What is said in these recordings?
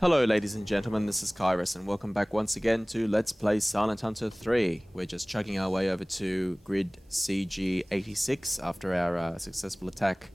Hello, ladies and gentlemen, this is Kairos, and welcome back once again to Let's Play Silent Hunter 3. We're just chugging our way over to grid CG86 after our uh, successful attack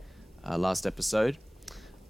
uh, last episode.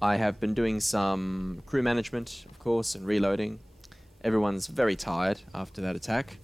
I have been doing some crew management, of course, and reloading. Everyone's very tired after that attack.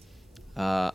Uh,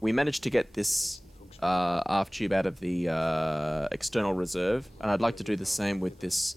we managed to get this uh, aft tube out of the uh, external reserve, and I'd like to do the same with this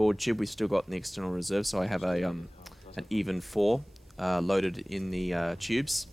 forward tube. We've still got the external reserve, so I have a um, an even four uh, loaded in the uh, tubes.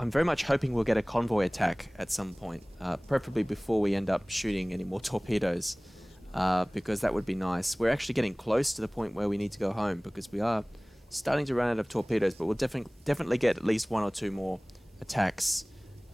I'm very much hoping we'll get a convoy attack at some point, uh, preferably before we end up shooting any more torpedoes, uh, because that would be nice. We're actually getting close to the point where we need to go home because we are starting to run out of torpedoes, but we'll definitely definitely get at least one or two more attacks.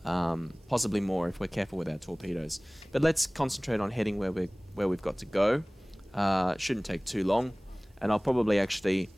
Um, possibly more if we're careful with our torpedoes. But let's concentrate on heading where we where we've got to go. Uh, shouldn't take too long, and I'll probably actually.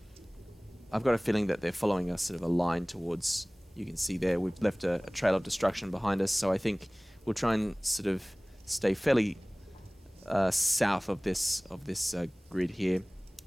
I've got a feeling that they're following us sort of a line towards. You can see there we've left a, a trail of destruction behind us, so I think we'll try and sort of stay fairly uh, south of this of this uh, grid here,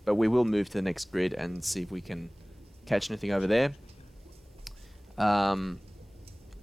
but we will move to the next grid and see if we can catch anything over there. Um,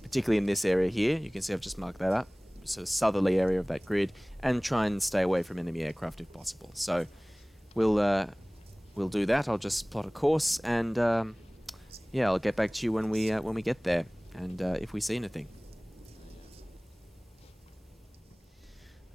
particularly in this area here, you can see I've just marked that up sort of southerly area of that grid and try and stay away from enemy aircraft if possible. So we'll uh, we'll do that. I'll just plot a course and um, yeah, I'll get back to you when we uh, when we get there and uh, if we see anything.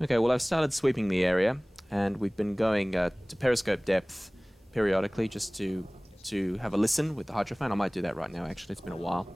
Okay, well I've started sweeping the area and we've been going uh, to periscope depth periodically just to to have a listen with the hydrophone. I might do that right now. Actually, it's been a while.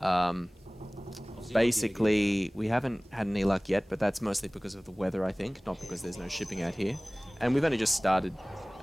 Um, basically, we haven't had any luck yet, but that's mostly because of the weather, I think, not because there's no shipping out here. And we've only just started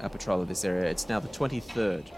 our patrol of this area. It's now the 23rd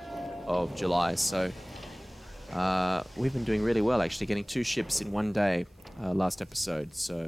of July, so uh, we've been doing really well, actually, getting two ships in one day uh, last episode. So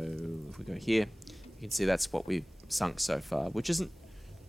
if we go here, you can see that's what we've sunk so far, which isn't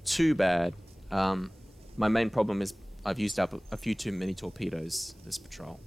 too bad. Um, my main problem is I've used up a few too many torpedoes this patrol,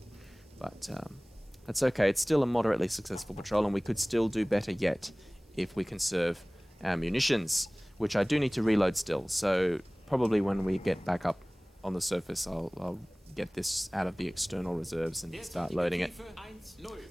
but um, that's okay. It's still a moderately successful patrol, and we could still do better yet if we conserve our munitions, which I do need to reload still. So probably when we get back up on the surface, I'll, I'll get this out of the external reserves and start loading it.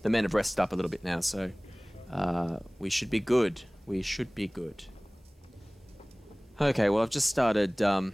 The men have rested up a little bit now, so uh, we should be good. We should be good. Okay, well I've just started um,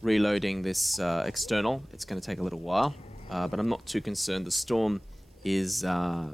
reloading this uh, external. It's going to take a little while, uh, but I'm not too concerned. The storm is uh,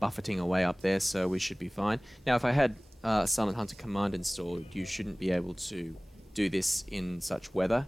buffeting away up there, so we should be fine. Now, if I had uh, Silent Hunter Command installed, you shouldn't be able to do this in such weather,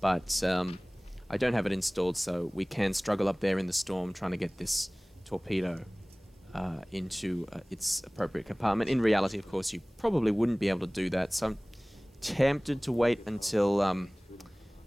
but um, I don't have it installed, so we can struggle up there in the storm trying to get this torpedo uh, into uh, its appropriate compartment. In reality, of course, you probably wouldn't be able to do that, so I'm tempted to wait until um,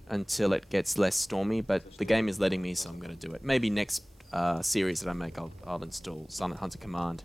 until it gets less stormy, but the game is letting me, so I'm going to do it. Maybe next uh, series that I make, I'll, I'll install Silent Hunter Command.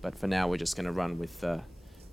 But for now, we're just going to run with uh,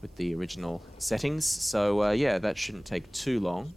with the original settings. So uh, yeah, that shouldn't take too long.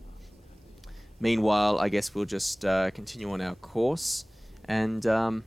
Meanwhile, I guess we'll just uh, continue on our course and um,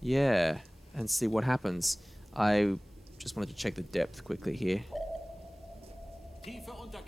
yeah, and see what happens. I just wanted to check the depth quickly here.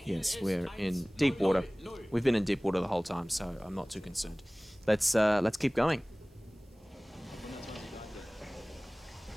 Yes, we're in deep water. We've been in deep water the whole time, so I'm not too concerned. Let's uh, let's keep going.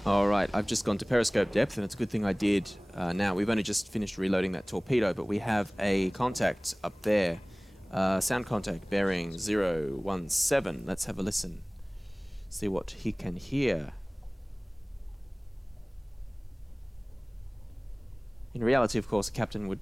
Alright, I've just gone to periscope depth, and it's a good thing I did uh, now. We've only just finished reloading that torpedo, but we have a contact up there. Uh, sound contact bearing 017. Let's have a listen. See what he can hear. In reality, of course, a captain would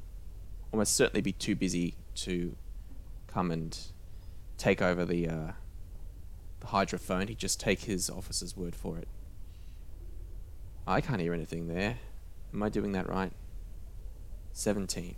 almost certainly be too busy to come and take over the, uh, the hydrophone. He'd just take his officer's word for it. I can't hear anything there. Am I doing that right? 17.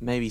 Maybe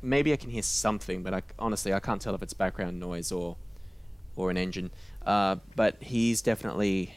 maybe I can hear something, but I, honestly I can't tell if it's background noise or or an engine. Uh, but he's definitely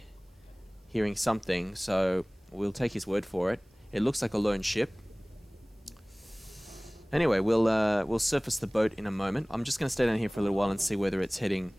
hearing something, so we'll take his word for it. It looks like a lone ship. Anyway, we'll uh, we'll surface the boat in a moment. I'm just going to stay down here for a little while and see whether it's heading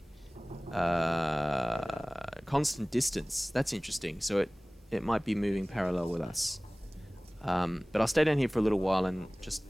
uh, constant distance. That's interesting. So it, it might be moving parallel with us. Um, but I'll stay down here for a little while and just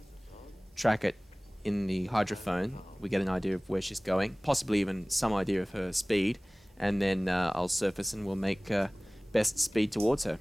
track it in the hydrophone. We get an idea of where she's going, possibly even some idea of her speed, and then uh, I'll surface and we'll make uh, best speed towards her.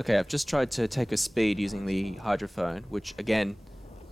Okay, I've just tried to take a speed using the hydrophone, which again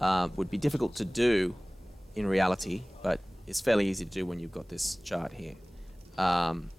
uh, would be difficult to do in reality, but it's fairly easy to do when you've got this chart here. Um,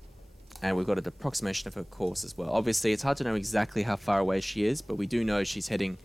and we've got an approximation of her course as well. Obviously, it's hard to know exactly how far away she is, but we do know she's heading,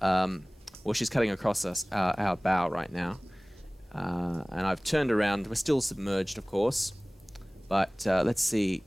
um, well, she's cutting across us, uh, our bow right now. Uh, and I've turned around. We're still submerged, of course, but uh, let's see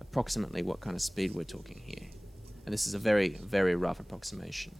approximately what kind of speed we're talking here. And this is a very, very rough approximation.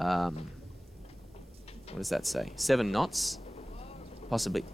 Um, what does that say? Seven knots? Possibly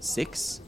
six?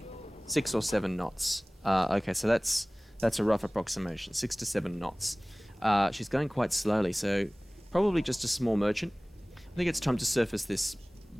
Six or seven knots. Uh, okay, so that's that's a rough approximation. Six to seven knots. Uh, she's going quite slowly, so probably just a small merchant. I think it's time to surface this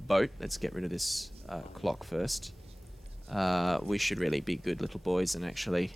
boat. Let's get rid of this uh, clock first. Uh, we should really be good little boys and actually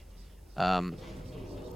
um,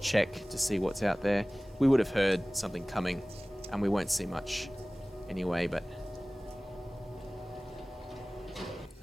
check to see what's out there. We would have heard something coming, and we won't see much anyway, but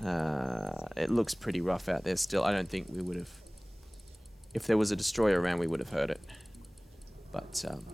uh, it looks pretty rough out there still. I don't think we would have... If there was a destroyer around, we would have heard it. But um,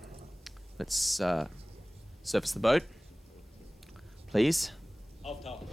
let's uh, surface the boat, please. Auftauchen.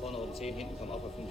Vordere 10, hinten kommen auf 5.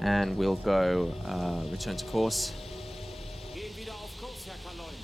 And we'll go uh, return to course. Gehen wieder auf Kurs, Herr Kaleun.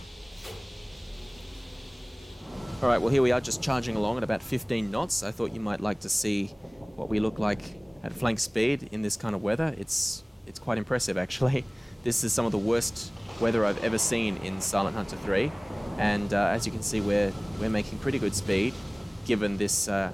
All right, well, here we are just charging along at about 15 knots. I thought you might like to see what we look like at flank speed in this kind of weather. It's, it's quite impressive, actually. This is some of the worst weather I've ever seen in Silent Hunter 3. And uh, as you can see, we're, we're making pretty good speed given this, uh,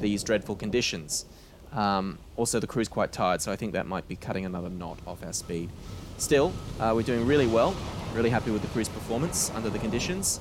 these dreadful conditions. Um, also, the crew's quite tired, so I think that might be cutting another knot off our speed. Still, uh, we're doing really well. Really happy with the crew's performance under the conditions,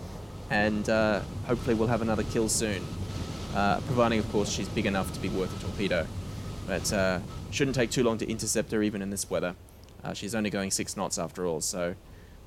and uh, hopefully we'll have another kill soon. Uh, providing, of course, she's big enough to be worth a torpedo. But uh, shouldn't take too long to intercept her, even in this weather. Uh, she's only going six knots after all, so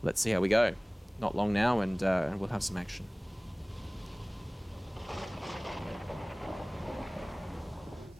let's see how we go. Not long now, and, uh, and we'll have some action.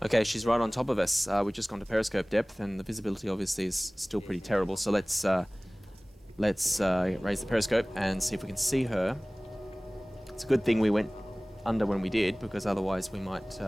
Okay, she's right on top of us. Uh, we've just gone to periscope depth, and the visibility obviously is still pretty terrible. So let's uh, let's uh, raise the periscope and see if we can see her. It's a good thing we went under when we did, because otherwise we might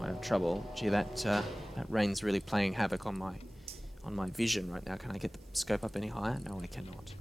might have trouble. Gee, that uh, that rain's really playing havoc on my on my vision right now. Can I get the scope up any higher? No, I cannot.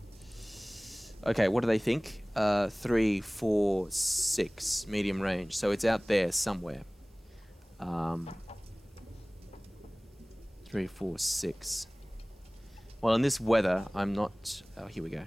Okay, what do they think? Uh, three, four, six, medium range. So it's out there somewhere. Um, three, four, six. Well, in this weather, I'm not. Oh, here we go.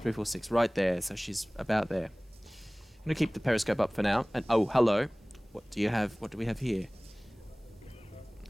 Three, four, six, right there. So she's about there. I'm gonna keep the periscope up for now. And oh, hello. What do you have? What do we have here?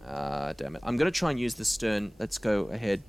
Ah, damn it. I'm gonna try and use the stern. Let's go ahead.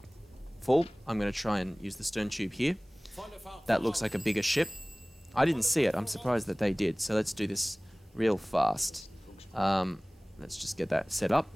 Full. I'm gonna try and use the stern tube here. That looks like a bigger ship. I didn't see it. I'm surprised that they did. So let's do this real fast. Um, let's just get that set up.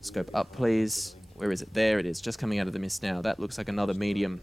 Scope up, please. Where is it? There it is. Just coming out of the mist now. That looks like another medium,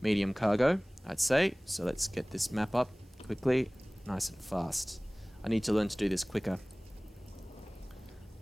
medium cargo, I'd say. So let's get this map up quickly, nice and fast. I need to learn to do this quicker.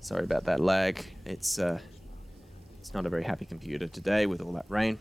Sorry about that lag. It's uh, it's not a very happy computer today with all that rain.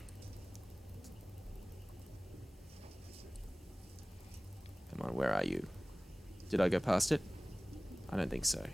Come on, where are you? Did I go past it? I don't think so.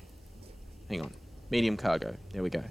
Hang on. Medium cargo. There we go.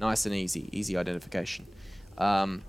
Nice and easy. Easy identification. Um,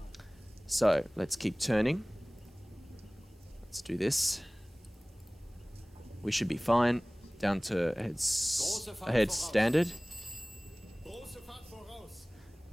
so, let's keep turning. Let's do this. We should be fine. Down to ahead, s- ahead standard.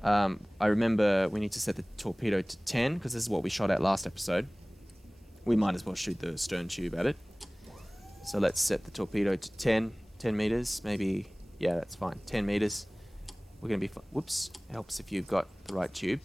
Um, I remember we need to set the torpedo to 10 because this is what we shot at last episode. We might as well shoot the stern tube at it. So let's set the torpedo to 10, 10 meters, maybe. Yeah, that's fine. 10 meters. We're going to be. Whoops. Helps if you've got the right tube.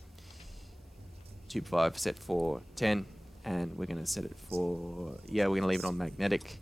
Tube 5 set for 10, and we're going to set it for. Yeah, we're going to leave it on magnetic.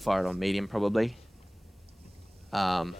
Fire it on medium, probably. Um,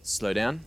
slow down.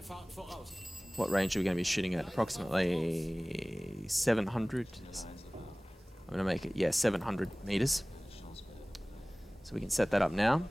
Fahrt voraus. what range are we going to be shooting at? Approximately 700. I'm going to make it, yeah, 700 meters. So we can set that up now.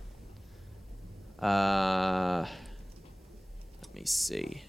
Uh, let me see.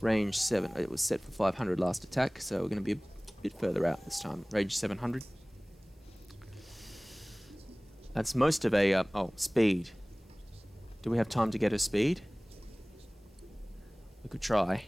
Range 7. It was set for 500 last attack, so we're going to be bit further out this time. Range 700. That's most of a... Uh, oh, speed. Do we have time to get her speed? We could try.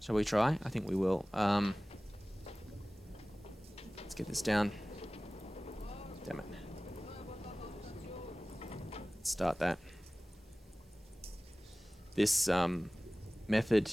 Shall we try? I think we will. Um, let's get this down. Damn it. Let's start that. This um, method,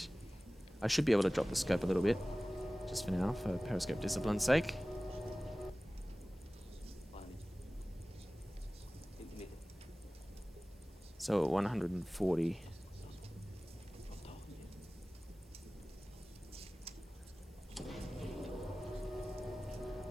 I should be able to drop the scope a little bit, just for now, for periscope discipline's sake. So at 140.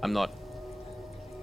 I'm not.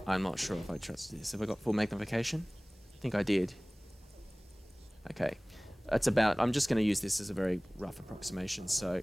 I'm not sure if I trust this. Have I got full magnification? I think I did. Okay, that's about. I'm just going to use this as a very rough approximation. So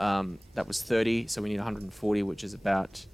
um, that was 30. So we need 140, which is about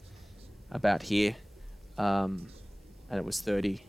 about here, um, and it was 30.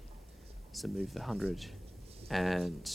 So move the 100 and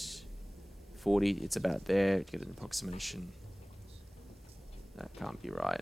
40, it's about there, get an approximation. That can't be right.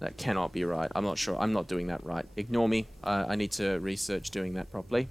That cannot be right. I'm not sure. I'm not doing that right. Ignore me. Uh, I need to research doing that properly.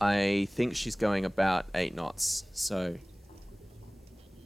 I think she's going about 8 knots. So,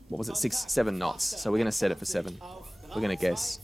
what was it? 6, 7 knots. So we're going to set it for 7. We're going to guess.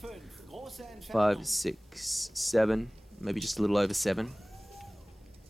five, six, seven, Maybe just a little over 7.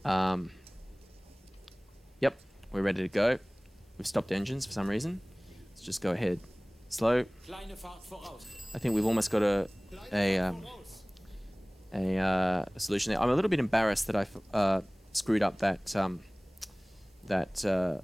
Um, yep, we're ready to go. We've stopped engines for some reason. Let's just go ahead. Slow. I think we've almost got a a um, a, uh, solution there. I'm a little bit embarrassed that I uh, screwed up that um, that uh,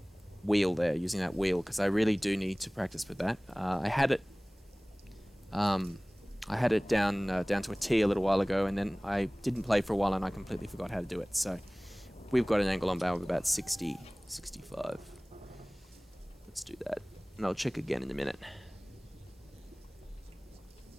wheel there, using that wheel, because I really do need to practice with that. Uh, I had it. Um, I had it down uh, down to a T a little while ago, and then I didn't play for a while, and I completely forgot how to do it. So we've got an angle on bow of about 60, 65. Let's do that, and I'll check again in a minute.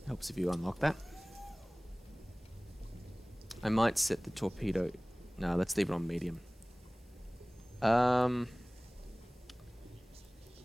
Helps if you unlock that. I might set the torpedo. No, let's leave it on medium. Um,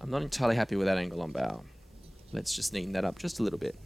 I'm not entirely happy with that angle on bow. Let's just neaten that up just a little bit.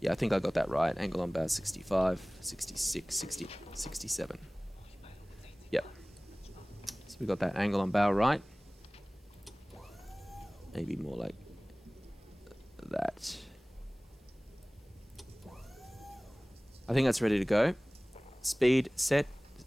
Yeah, I think I got that right. Angle on bow 65, 66, 60, 67. Yep. So we got that angle on bow right. Maybe more like that. I think that's ready to go. Speed set,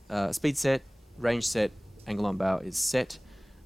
uh, speed set, range set, angle on bow is set.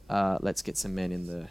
Uh, let's get some men in the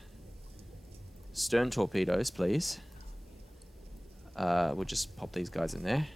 stern torpedoes, please. Uh, we'll just pop these guys in there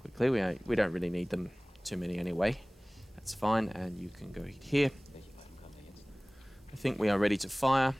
quickly. We don't, we don't really need them too many anyway. That's fine, and you can go here. I think we are ready to fire.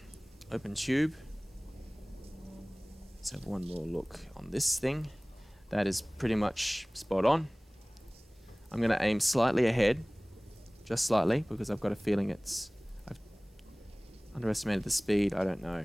Open tube. Let's have one more look on this thing. That is pretty much spot on. I'm going to aim slightly ahead, just slightly, because I've got a feeling it's. I've underestimated the speed. I don't know.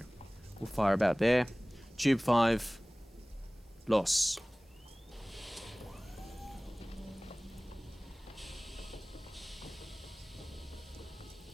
We'll fire about there. Tube 5. Loss.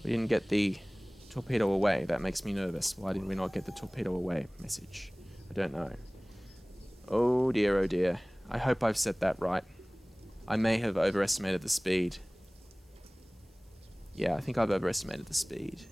We didn't get the torpedo away. That makes me nervous. Why didn't we not get the torpedo away message? I don't know. Oh dear, oh dear. I hope I've set that right. I may have overestimated the speed. Yeah, I think I've overestimated the speed.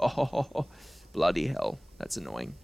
Oh, bloody hell. That's annoying.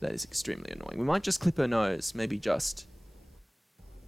That is extremely annoying. We might just clip her nose. Maybe just.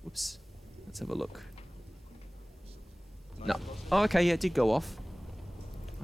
Whoops. Let's have a look. No. Oh, okay, yeah, it did go off.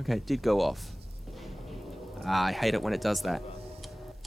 Okay, it did go off. Ah, I hate it when it does that.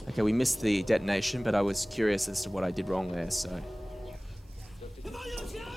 Okay, we missed the detonation, but I was curious as to what I did wrong there, so.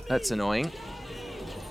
That's annoying.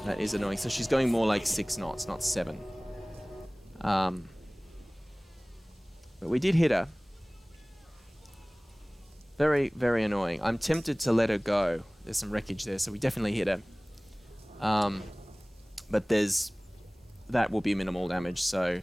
That is annoying. So she's going more like six knots, not seven. Um, but we did hit her. Very, very annoying. I'm tempted to let her go. There's some wreckage there, so we definitely hit her. Um, but there's that will be minimal damage. So,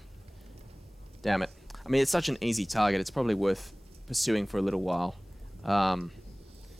damn it. I mean, it's such an easy target. It's probably worth pursuing for a little while. Um,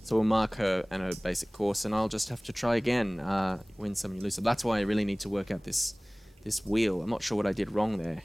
so we'll mark her and her basic course, and I'll just have to try again. Uh, win some, you lose some. That's why I really need to work out this this wheel. I'm not sure what I did wrong there.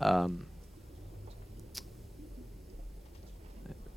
Um,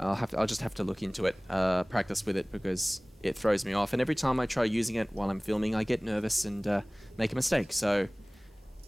I'll have to, I'll just have to look into it, uh, practice with it because it throws me off. And every time I try using it while I'm filming, I get nervous and uh, make a mistake. So,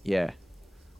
yeah.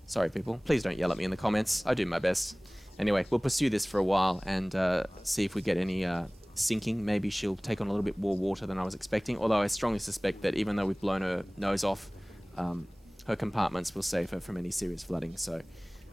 Sorry, people. Please don't yell at me in the comments. I do my best. Anyway, we'll pursue this for a while and uh, see if we get any uh, sinking. Maybe she'll take on a little bit more water than I was expecting. Although I strongly suspect that even though we've blown her nose off, um, her compartments will save her from any serious flooding. So,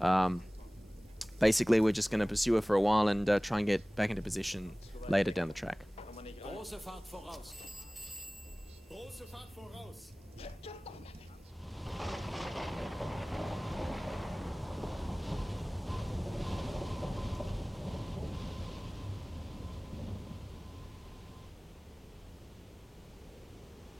um, basically, we're just going to pursue her for a while and uh, try and get back into position later down the track.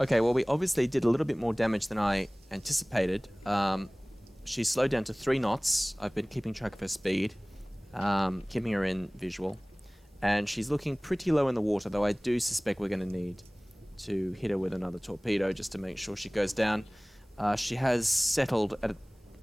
Okay, well, we obviously did a little bit more damage than I anticipated. Um, she slowed down to three knots. I've been keeping track of her speed, um, keeping her in visual. And she's looking pretty low in the water, though I do suspect we're going to need to hit her with another torpedo just to make sure she goes down. Uh, she has settled at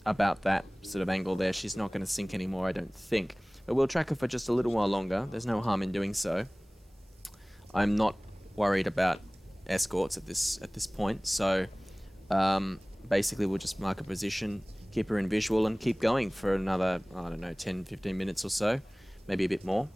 about that sort of angle there. She's not going to sink anymore, I don't think. But we'll track her for just a little while longer. There's no harm in doing so. I'm not worried about escorts at this at this point. So um, basically, we'll just mark a position, keep her in visual, and keep going for another I don't know 10, 15 minutes or so, maybe a bit more.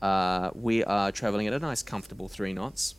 Uh, we are traveling at a nice, comfortable three knots.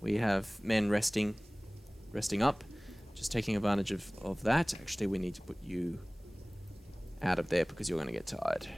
We have men resting, resting up, just taking advantage of, of that. Actually, we need to put you out of there because you're going to get tired.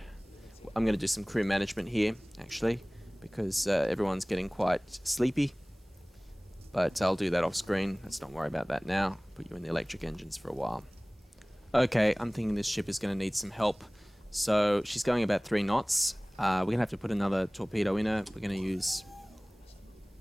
I'm going to do some crew management here, actually, because uh, everyone's getting quite sleepy. But I'll do that off screen. Let's not worry about that now. Put you in the electric engines for a while. Okay, I'm thinking this ship is going to need some help. So she's going about three knots. Uh, we're going to have to put another torpedo in her. We're going to use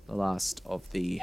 the last of the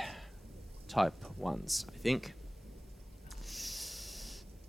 type ones, I think.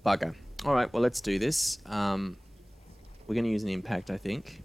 Bugger. All right, well, let's do this. Um, we're going to use an impact, I think.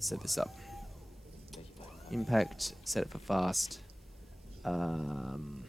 Set this up. Impact, set it for fast. Um,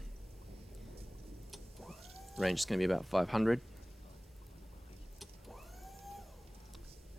range is going to be about 500.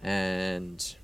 And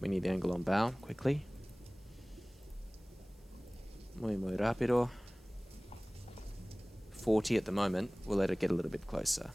we need the angle on bow quickly. Muy, muy rápido. 40 at the moment. We'll let it get a little bit closer.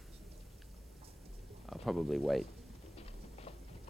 I'll probably wait.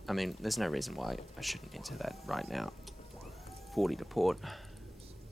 I mean, there's no reason why I shouldn't enter that right now. 40 to port.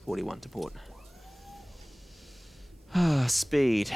41 to port. Ah, speed.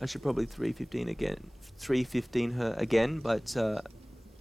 I should probably 315 again. 315 her again, but uh,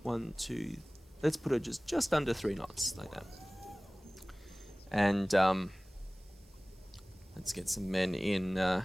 one, two, let's put her just just under three knots, like that. And um, let's get some men in uh,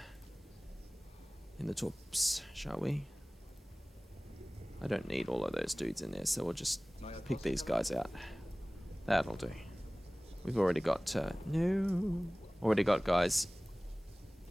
in the tops, shall we? I don't need all of those dudes in there, so we'll just pick these guys out. That'll do. We've already got uh, no, already got guys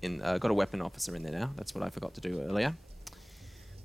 in. Uh, got a weapon officer in there now. That's what I forgot to do earlier.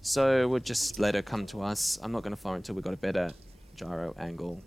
So we'll just let her come to us. I'm not going to fire until we've got a better gyro angle,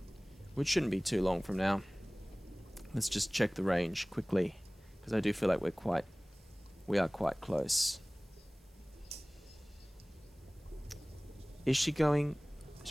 which shouldn't be too long from now. Let's just check the range quickly, because I do feel like we're quite, we are quite close. Is she going?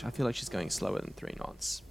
I feel like she's going slower than three knots.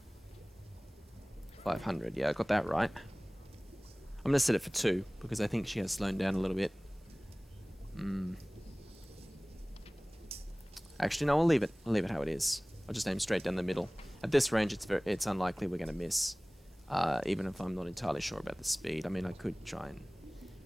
500, yeah, I got that right. I'm going to set it for two, because I think she has slowed down a little bit. Hmm. Actually, no, I'll leave it. I'll leave it how it is. I'll just aim straight down the middle. At this range, it's very, it's unlikely we're going to miss, uh, even if I'm not entirely sure about the speed. I mean, I could try and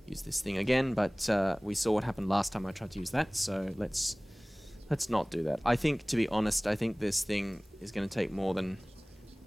use this thing again, but uh, we saw what happened last time I tried to use that, so let's let's not do that. I think, to be honest, I think this thing is going to take more than...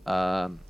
Um,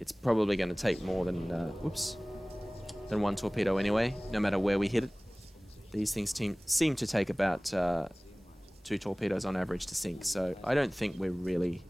it's probably going to take more than... Uh, whoops. Than one torpedo anyway, no matter where we hit it. These things team, seem to take about uh, two torpedoes on average to sink. So I don't think we're really.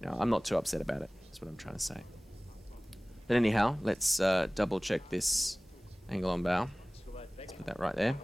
No, I'm not too upset about it. That's what I'm trying to say. But anyhow, let's uh, double check this angle on bow. Weg. Put that right there.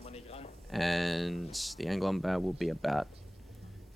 And the angle on bow will be about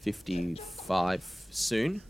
55 soon.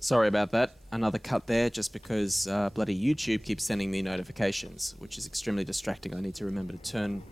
Sorry about that. Another cut there just because uh, bloody YouTube keeps sending me notifications, which is extremely distracting. I need to remember to turn,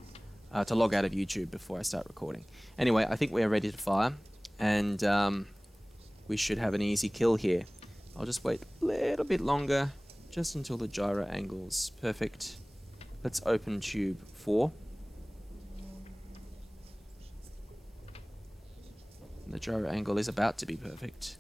uh, to log out of YouTube before I start recording. Anyway, I think we are ready to fire, and um, we should have an easy kill here. I'll just wait a little bit longer, just until the gyro angle's perfect. Let's open tube 4. And the gyro angle is about to be perfect.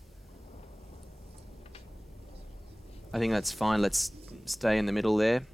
I think that's fine. Let's stay in the middle there.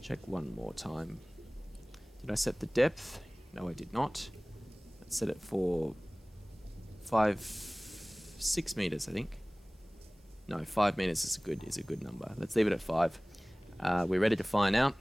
Check one more time. Did I set the depth? No, I did not. Let's set it for five, six meters, I think. No, five meters is a good is a good number. Let's leave it at five. Uh, we're ready to find out.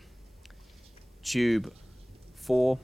Tube four,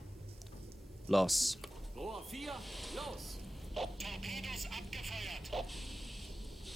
loss. Rohr 4, los!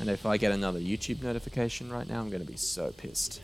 And if I get another YouTube notification right now, I'm going to be so pissed.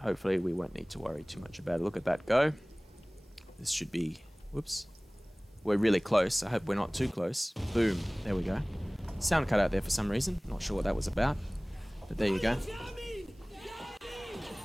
Hopefully, we won't need to worry too much about it. Look at that go. This should be. Whoops. We're really close. I hope we're not too close. Boom. There we go. Sound cut out there for some reason. Not sure what that was about. But there you go.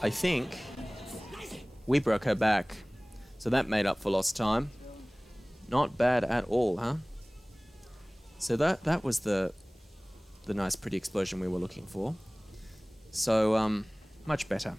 I think we broke her back. So that made up for lost time. Not bad at all, huh? So that that was the the nice pretty explosion we were looking for. So um much better.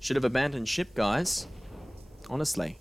Should have abandoned ship, guys. Honestly.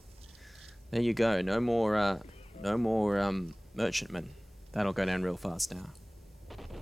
There you go. No more uh no more um merchantmen. That'll go down real fast now.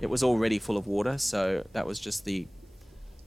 It was already full of water, so that was just the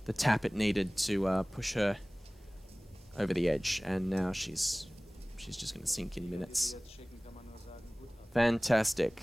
the tap it needed to uh, push her over the edge, and now she's she's just going to sink in minutes. Fantastic.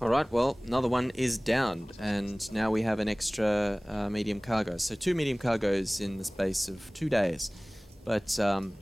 All right, well, another one is down, and now we have an extra uh, medium cargo. So two medium cargoes in the space of two days, but um,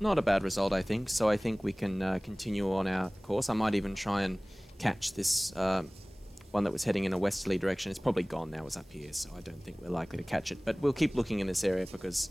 not a bad result, I think. So I think we can uh, continue on our course. I might even try and catch this uh, one that was heading in a westerly direction. It's probably gone now. It's up here, so I don't think we're likely to catch it. But we'll keep looking in this area because,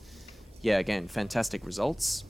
yeah, again, fantastic results.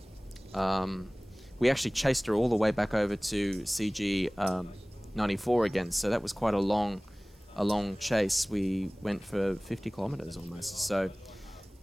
Um, we actually chased her all the way back over to CG um, 94 again, so that was quite a long, a long chase. We went for 50 kilometers almost. So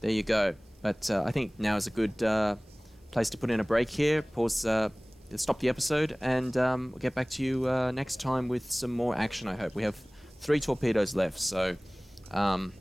there you go. But uh, I think now is a good uh, place to put in a break here. Pause, uh, stop the episode, and um, we'll get back to you uh, next time with some more action. I hope we have three torpedoes left. So um,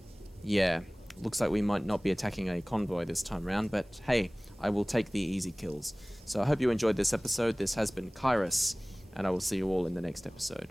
yeah, looks like we might not be attacking a convoy this time round. But hey, I will take the easy kills. So I hope you enjoyed this episode. This has been Kairos, and I will see you all in the next episode.